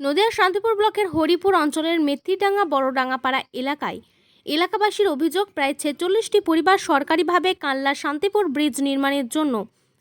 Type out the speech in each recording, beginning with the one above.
নদিয়ার শান্তিপুর ব্লকের হরিপুর অঞ্চলের মেথিডাঙ্গা বড়ডাঙ্গাপাড়া এলাকায় এলাকাবাসীর অভিযোগ, প্রায় ছেচল্লিশটি পরিবার সরকারিভাবে কানলা শান্তিপুর ব্রিজ নির্মাণের জন্য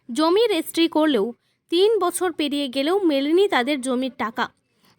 জমি রেজিস্ট্রি করলেও তিন বছর পেরিয়ে গেলেও মেলেনি তাদের জমির টাকা।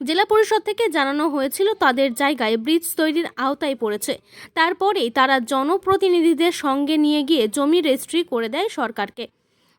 জেলা পরিষদ থেকে জানানো হয়েছিল, তাদের জায়গায় ব্রিজ তৈরির আওতায় পড়েছে। তারপরেই তারা জনপ্রতিনিধিদের সঙ্গে নিয়ে গিয়ে জমি রেজিস্ট্রি করে দেয় সরকারকে।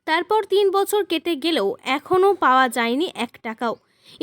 তারপর তিন বছর কেটে গেলেও এখনও পাওয়া যায়নি এক টাকাও।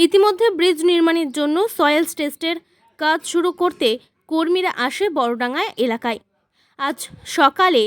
ইতিমধ্যে ব্রিজ নির্মাণের জন্য সয়েলস টেস্টের কাজ শুরু করতে কর্মীরা আসে বড়ডাঙ্গা এলাকায়। আজ সকালে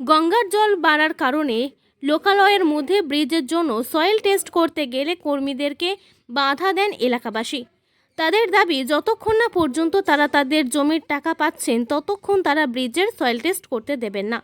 গঙ্গার জল বাড়ার কারণে লোকালয়ের মধ্যে ব্রিজের জন্য সয়েল টেস্ট করতে গেলে কর্মীদেরকে বাধা দেন এলাকাবাসী। তাদের দাবি, যতক্ষণ না পর্যন্ত তারা তাদের জমির টাকা পাচ্ছেন, ততক্ষণ তারা ব্রিজের সয়েল টেস্ট করতে দেবেন না।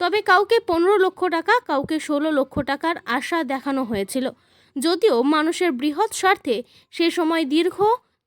তবে কাউকে পনেরো লক্ষ টাকা, কাউকে ষোলো লক্ষ টাকার আশা দেখানো হয়েছিল। যদিও মানুষের বৃহৎ স্বার্থে সে সময় দীর্ঘ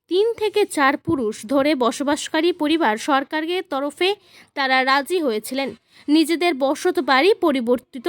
তিন থেকে চার পুরুষ ধরে বসবাসকারী পরিবার সরকারের তরফে তারা রাজি হয়েছিলেন নিজেদের বসত বাড়ি পরিবর্তিত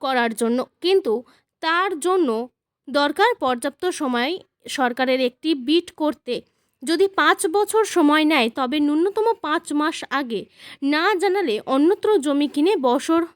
করার জন্য। কিন্তু তার জন্য দরকার পর্যাপ্ত সময় সরকারের একটি বিট করতে। যদি পাঁচ বছর সময় নেয়, তবে ন্যূনতম পাঁচ মাস আগে না জানালে অন্যত্র জমি কিনে বসর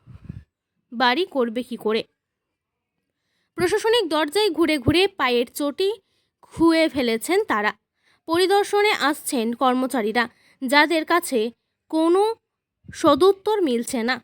বাড়ি করবে কি করে? প্রশাসনিক দরজায় ঘুরে ঘুরে পায়ের চটি খুয়ে ফেলেছেন তারা। পরিদর্শনে আসছেন কর্মচারীরা, যাদের কাছে কোনো সদুত্তর মিলছে না।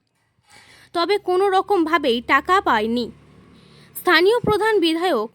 তবে কোনো রকমভাবেই টাকা পায়নি। স্থানীয় প্রধান বিধায়ক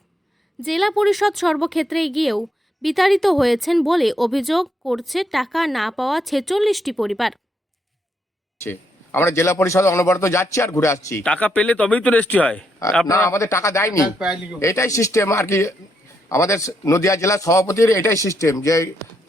জেলা পরিষদ সর্বক্ষেত্রে গিয়েও বিতাড়িত হয়েছেন বলে অভিযোগ করছে, টাকা না পাওয়া ছেচল্লিশটি পরিবার। আমরা জেলা পরিষদ অনবরত যাচ্ছি আর ঘুরে আসছি। টাকা পেলে তবেই তো রেজিস্ট্রি হয়। আর না আমাদের টাকা দেয়নি। এটাই সিস্টেম আর কি আমাদের নদিয়া জেলার সভাপতির এটাই সিস্টেম যে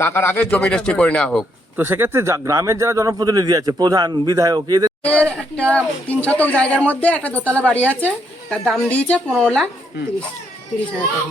টাকার আগে জমি রেজিস্ট্রি করে নেওয়া হোক। তো সেক্ষেত্রে গ্রামের যারা জনপ্রতিনিধি আছে প্রধান বিধায়ক এদের একটা তিন শতক জায়গার মধ্যে একটা দোতলা বাড়ি আছে তার দাম দিয়েছে পনেরো লাখ তিরিশ। তিরিশ হাজার টাকা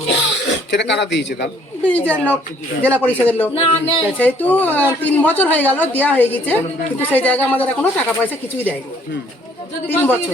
সেটা কারা দিয়েছে দাম ব্রিজের লোক জেলা পরিষদের লোক। সেহেতু তিন বছর হয়ে গেল দেওয়া হয়ে গেছে কিন্তু সেই জায়গায় আমাদের এখনও টাকা পয়সা কিছুই দেয়নি। তিন বছর।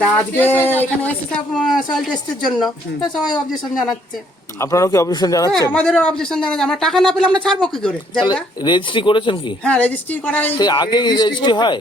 তা আজকে এখানে এসে সব সয়েল টেস্টের জন্য তা সবাই অবজেকশন জানাচ্ছে। আপনারাও কি অবজেকশন হ্যাঁ জানাচ্ছেন? আমাদেরও অবজেকশন জানাচ্ছে। আমরা টাকা না পেলে আমরা ছাড়বো কি করে? জায়গা? রেজিস্ট্রি করেছেন কি? হ্যাঁ রেজিস্ট্রি করা আগে রেজিস্ট্রি হয়?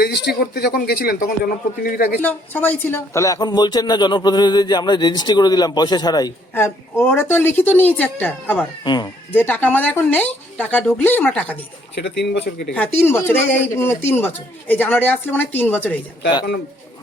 রেজিস্ট্রি করতে যখন গেছিলেন তখন জনপ্রতিনিধিরা ছিল গেছিল সবাই ছিল। তাহলে এখন বলছেন না জনপ্রতিনিধি যে আমরা রেজিস্ট্রি করে দিলাম পয়সা ছাড়াই? হ্যাঁ, ওরা তো লিখিত নিয়েছে একটা আবার। হুম। যে টাকা আমাদের এখন নেই টাকা ঢুকলেই আমরা টাকা দিই সেটা তিন বছর কেটে হ্যাঁ তিন বছর এই এই তিন বছর। এই জানুয়ারি আসলে মানে তিন বছর হয়ে যাবে। তা এখন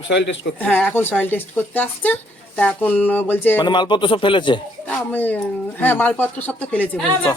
সয়েল টেস্ট করতে। হ্যাঁ এখন সয়েল টেস্ট করতে আসছে। তা এখন বলছে মানে মালপত্র সব ফেলেছে? আমি হ্যাঁ মালপত্র সব তো ফেলেছে বলছে।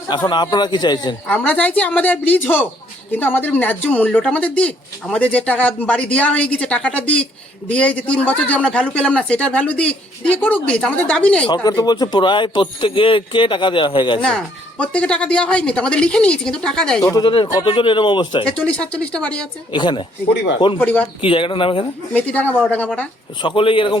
এখন আপনারা কি চাইছেন? আমরা চাইছি আমাদের ব্রিজ হোক কিন্তু আমাদের ন্যায্য মূল্যটা আমাদের দিক। আমাদের যে টাকা বাড়ি দেওয়া হয়ে গেছে টাকাটা দিক। দিয়ে এই যে তিন বছর যে আমরা ভ্যালু পেলাম না সেটার ভ্যালু দিক। দিয়ে করুক বীজ আমাদের দাবি নেই। সরকার তো বলছে প্রায় প্রত্যেকে কে টাকা দেওয়া হয়ে গেছে? না প্রত্যেকে টাকা দেওয়া হয়নি তো আমাদের লিখে নিয়েছি কিন্তু টাকা দেয়নি কতজনের কতজন এরকম অবস্থায়? ছেচল্লিশ সাতচল্লিশটা বাড়ি আছে। এখানে? পরিবার। কোন পরিবার। কি জায়গাটার নাম এখানে? মেথিডাঙ্গা বড়ডাঙ্গা পাড়া। সকলেই এরকম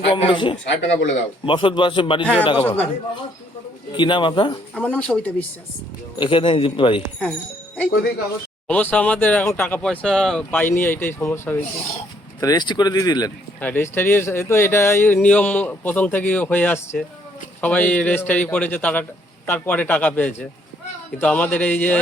কম বেশি? ষাট টাকা বলে দাও। বসত বাসে বাড়ির জন্য হ্যাঁ টাকা বাড়ি। কি নাম আপনার? আমার নাম সবিতা বিশ্বাস। এখানে বাড়ি? হ্যাঁ সমস্যা আমাদের এখন টাকা পয়সা পাইনি এইটাই সমস্যা হয়েছে। তো রেজিস্ট্রি করে দিয়ে দিলেন? হ্যাঁ রেজিস্ট্রারি এ তো এটাই নিয়ম প্রথম থেকে হয়ে আসছে। সবাই রেজিস্ট্রারি করেছে তারা তারপরে টাকা পেয়েছে। কিন্তু আমাদের এই যে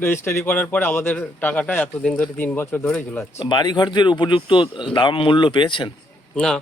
রেজিস্ট্রি করার পরে আমাদের টাকাটা এতদিন ধরে তিন বছর ধরে ঝুলাচ্ছে। বাড়ি ঘরদের উপযুক্ত দাম মূল্য পেয়েছেন? না।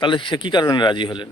তাহলে সে কি কারণে রাজি হলেন?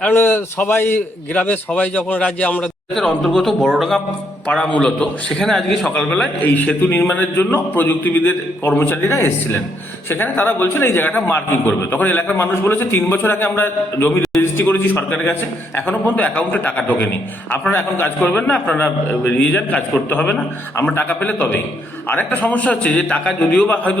কারণ সবাই গ্রামে সবাই যখন রাজি আমরা এর অন্তর্গত বড়ডাঙ্গা পাড়া মূলত। সেখানে আজকে সকালবেলায় এই সেতু নির্মাণের জন্য প্রযুক্তিবিদের কর্মচারীরা এসেছিলেন। সেখানে তারা বলছেন এই জায়গাটা মার্কিং করবে। তখন এলাকার মানুষ বলেছে, তিন বছর আগে আমরা জমি রেজিস্ট্রি করেছি সরকারের কাছে। এখনও পর্যন্ত অ্যাকাউন্টে টাকা ঢোকেনি। আপনারা এখন কাজ করবেন না, আপনারা বেরিয়ে যান, কাজ করতে হবে না। আমরা টাকা পেলে তবেই। আর একটা সমস্যা হচ্ছে যে টাকা যদিও বা হয়তো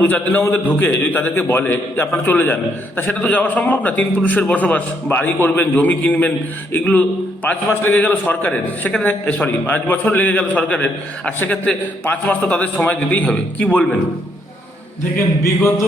দু চার দিনের মধ্যে ঢুকে যদি তাদেরকে বলে যে আপনারা চলে যান, তা সেটা তো যাওয়া সম্ভব না। তিন পুরুষের বসবাস, বাড়ি করবেন, জমি কিনবেন, এগুলো পাঁচ মাস লেগে গেল সরকারের, সেখানে সরি পাঁচ বছর লেগে গেল সরকারের, আর সেক্ষেত্রে পাঁচ মাস তো তাদের সময় দিতেই হবে, কি বলবেন? দেখেন, বিগত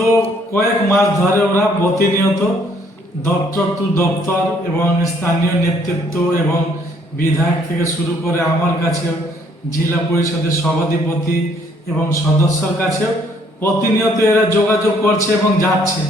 কয়েক মাস ধরে ওরা প্রতিনিয়ত দপ্তর টু দপ্তর এবং স্থানীয় নেতৃত্ব এবং বিধায়ক থেকে শুরু করে আমার কাছেও জেলা পরিষদের সভাধিপতি এবং সদস্যর কাছেও প্রতিনিয়ত এরা যোগাযোগ করছে এবং যাচ্ছে।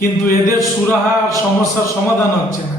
কিন্তু এদের সুরাহা সমস্যার সমাধান হচ্ছে না।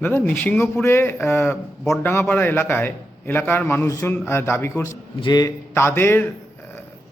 দাদা নিসিংহপুরে আহ, বটডাঙ্গাপাড়া এলাকায় এলাকার মানুষজন দাবি করছে যে তাদের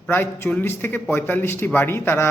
প্রায় চল্লিশ থেকে পঁয়তাল্লিশটি বাড়ি তারা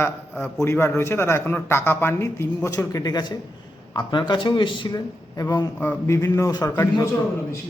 পরিবার রয়েছে তারা এখনও টাকা পাননি তিন বছর কেটে গেছে। আপনার কাছেও এসেছিলেন এবং বিভিন্ন সরকারি তিন বছর বেশি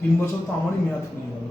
তিন বছর তো আমারই মেয়াদ ফুরিয়ে গেল।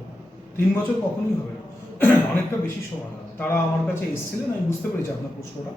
তিন বছর কখনোই হবে অনেকটা বেশি সময় না তারা আমার কাছে এসেছিলেন আমি বুঝতে পেরেছি আপনার প্রশ্নটা।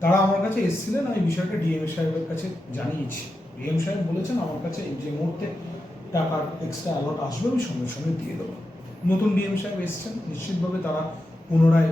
তারা আমার কাছে এসেছিলেন আমি বিষয়টা ডিএম সাহেবের কাছে জানিয়েছি। ডিএম সাহেব বলেছেন আমার কাছে এই যে মুহূর্তে টাকার এক্সট্রা অ্যালার্ট আসবে আমি সঙ্গে সঙ্গে দিয়ে দেবো। নতুন ডিএম সাহেব এসেছেন নিশ্চিতভাবে তারা পুনরায়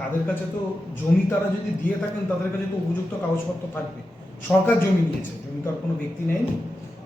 তাদের কাছে তো জমি তারা যদি দিয়ে থাকেন তাদের কাছে তো উপযুক্ত কাগজপত্র থাকবে। সরকার জমি নিয়েছে জমি তো আর কোনো ব্যক্তি নেয়নি।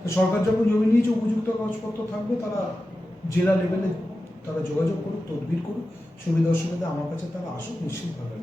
তো সরকার যখন জমি নিয়েছে উপযুক্ত কাগজপত্র থাকবে তারা জেলা লেভেলে তারা যোগাযোগ করুক তদবির করুক সুবিধা অসুবিধা আমার কাছে তারা আসুক নিশ্চিতভাবে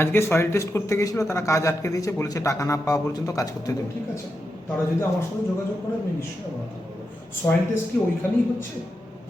আজকে সয়েল টেস্ট করতে গেছিল তারা কাজ আটকে দিয়েছে বলেছে টাকা না পাওয়া পর্যন্ত কাজ করতে দেবে। ঠিক আছে। তারা যদি আমার সাথে যোগাযোগ করে আমি নিশ্চয়ই আমার সয়েল টেস্ট কি ওইখানেই হচ্ছে?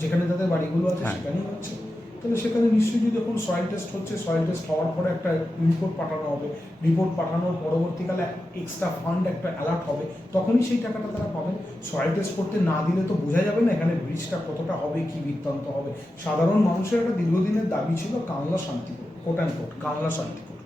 যেখানে তাদের বাড়িগুলো আছে হ্যাঁ। সেখানেই হচ্ছে। তাহলে সেখানে নিশ্চয়ই যদি এখন সয়েল টেস্ট হচ্ছে সয়েল টেস্ট হওয়ার পরে একটা রিপোর্ট পাঠানো হবে। রিপোর্ট পাঠানোর পরবর্তীকালে এক্সট্রা ফান্ড একটা অ্যালার্ট হবে। তখনই সেই টাকাটা তারা পাবেন সয়েল টেস্ট করতে না দিলে তো বোঝা যাবে না এখানে ব্রিজটা কতটা হবে কি বৃত্তান্ত হবে। সাধারণ মানুষের একটা দীর্ঘদিনের দাবি ছিল Kangla Shantipur quote and quote Kangla Shantipur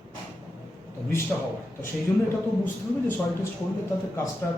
ব্রিজটা হওয়ার। তো সেই জন্য এটা তো বুঝতে হবে যে সয়েল টেস্ট করলে তাদের কাজটার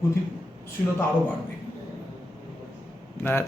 গতিশীলতা আরও বাড়বে।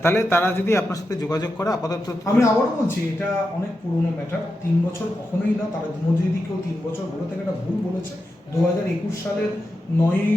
তাহলে তারা যদি আপনার সাথে যোগাযোগ করে আপাতত আমি আবারও বলছি এটা অনেক পুরনো ম্যাটার তিন বছর কখনোই না তারা যদি কেউ তিন বছর বলে থেকে এটা ভুল বলেছে। দু হাজার একুশ সালের নয়ই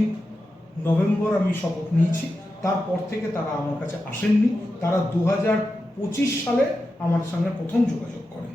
নভেম্বর আমি শপথ নিয়েছি তারপর থেকে তারা আমার কাছে আসেননি। তারা দু হাজার পঁচিশ সালে আমার সঙ্গে প্রথম যোগাযোগ করেন।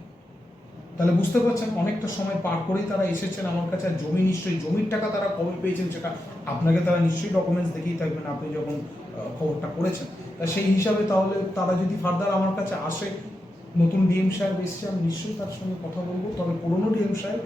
তাহলে বুঝতে পারছেন, অনেকটা সময় পার করেই তারা এসেছেন। আমার কাছে আর জমি নিশ্চয়ই, জমির টাকা তারা কবে পেয়েছেন সেটা আপনাকে তারা নিশ্চয়ই ডকুমেন্টস দেখেই থাকবেন, আপনি যখন খবরটা করেছেন। তা সেই হিসাবে তাহলে তারা যদি ফার্দার আমার কাছে আসে, নতুন ডিএম সাহেব এসছে, আমি নিশ্চয়ই তার সঙ্গে কথা বলব। তবে পুরনো ডিএম সাহেব,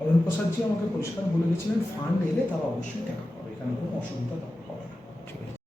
অরুণ প্রসাদজি আমাকে পরিষ্কার বলে গেছিলেন ফান্ড এলে তারা অবশ্যই টাকা পাবে, এখানে কোনো অসুবিধা হবে না।